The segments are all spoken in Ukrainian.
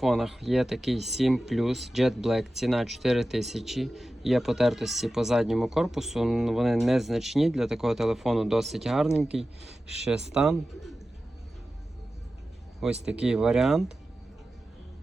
телефонах є такий 7 Plus Jet Black, ціна 4000. Є потертості по задньому корпусу. Вони незначні для такого телефону, досить гарненький. Ще стан. Ось такий варіант.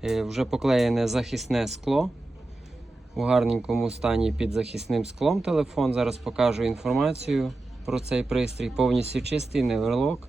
Е, Вже поклеєне захисне скло. У гарненькому стані під захисним склом телефон. Зараз покажу інформацію про цей пристрій. Повністю чистий, не верлок.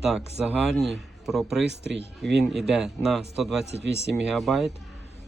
Так, загальні про пристрій. Він іде на 128 ГБ.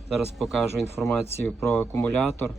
Зараз покажу інформацію про акумулятор.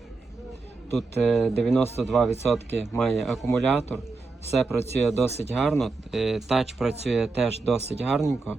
Тут е, 92% має акумулятор. Все працює досить гарно. Е, Тач працює теж досить гарненько.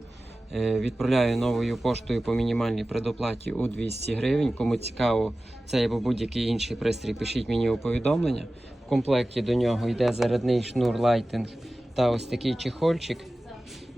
Е, Відправляю новою поштою по мінімальній предоплаті у 200 гривень. Кому цікаво, цей або будь-який інший пристрій, пишіть мені у повідомлення. В комплекті до нього йде зарядний шнур Lighting та ось такий чехольчик.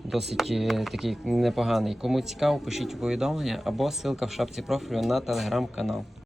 Досить е, такий непоганий. Кому цікаво, пишіть у повідомлення або ссылка в шапці профілю на телеграм-канал.